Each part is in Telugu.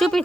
చూపి.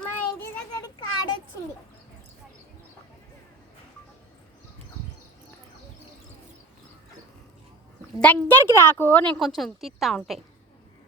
దగ్గరికి రాకు నేను కొంచెం తీస్తా ఉంటే.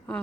ఆ.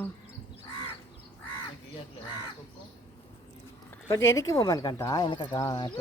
కొంచెం వెనక్కి పోమని కంట వెనక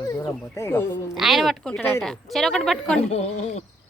దూరం పోతే. ఆయన పట్టుకుంటాడట. చెరొకటి పట్టుకోండి.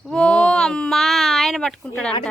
ఓ అమ్మా ఆయన పట్టుకుంటాడట.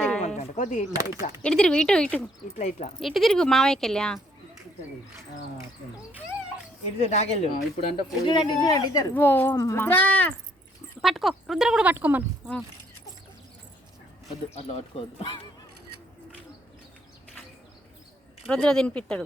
ఇటు తిరుగు ఇటు ఇటు. ఇట్లా ఇట్లా. ఇటు తిరుగు మావయ్యకి వెళ్ళి పట్టుకో రుద్ర కూడా పట్టుకోమను. అట్లా పట్టుకోవద్దు. రుద్ర తినిపిస్తాడు.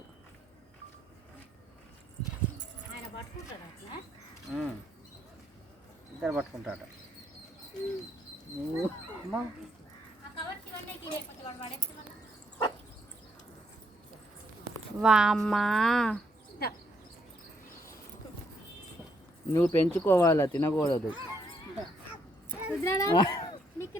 ఇద్దరు పట్టుకుంటాడు అమ్మా. వామ్మా. నువ్వు పెంచుకోవాలా తినకూడదు.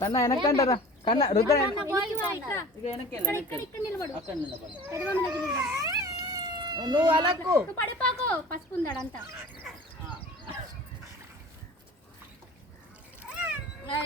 కన్నా వెనకంటారా కన్నా రుద్ర నువ్వు అలక్కు. పడిపోకు. పసుపు ఉందాడంతా.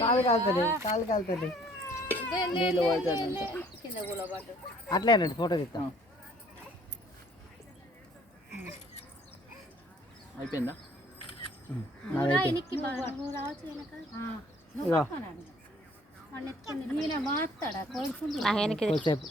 కాలు కాలుతుంది కాలు కాలుతుంది. అట్లేనండి ఫోటో తీస్తాం తిరుగు. కొద్దిసేపు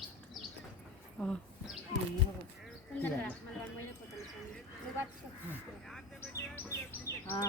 ఆ.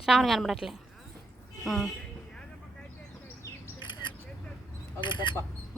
శ్రావణ్ కనబడట్లే ఆ.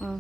అగో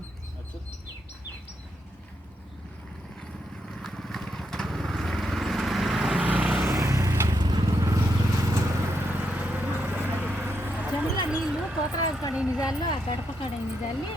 పడే నిజాలు ఆ గడప కడే నిజాలు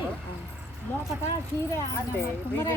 లోపల చీర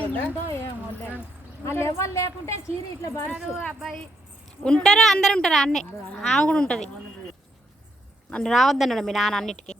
ఉందో? ఏమో లేదు. వాళ్ళు ఎవరు లేకుంటే చీర ఇట్లా బారు అబ్బాయి. ఉంటారా అందరు ఉంటారా అన్నే. ఆమె కూడా ఉంటుంది. నన్ను రావద్దన్నాడు మీ నాన్న అన్నిటికీ.